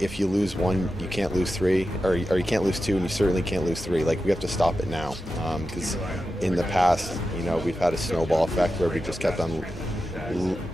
if you lose one, you can't lose three, or, or you can't lose two, and you certainly can't lose three. Like we have to stop it now, because um, in the past, you know, we've had a snowball effect where we just kept on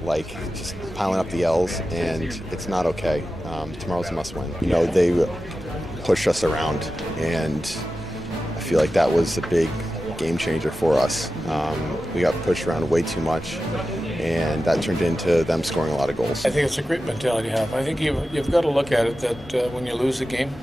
like just piling up the L's, and it's not okay. Um, tomorrow's a must-win. You know, they pushed us around, and I feel like that was a big game changer for us. Um, we got pushed around way too much, and that turned into them scoring a lot of goals. I think it's a great mentality to have. I think you've, you've got to look at it that uh, when you lose a game,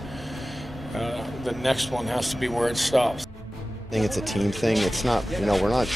uh, the next one has to be where it stops. I think it's a team thing. It's not, you know, we're not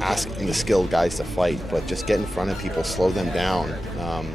asking the skilled guys to fight, but just get in front of people, slow them down, um,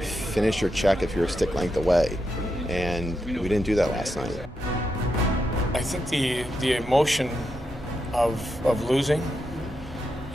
finish your check if you're a stick length away. And we didn't do that last night. I think the the emotion of of losing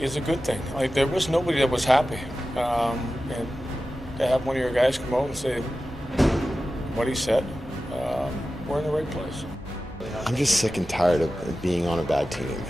is a good thing. Like there was nobody that was happy, um, and to have one of your guys come out and say what he said, um, we're in the right place. I'm just sick and tired of being on a bad team.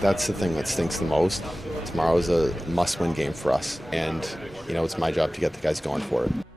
That's the thing that stinks the most. Tomorrow is a must-win game for us, and you know it's my job to get the guys going for it.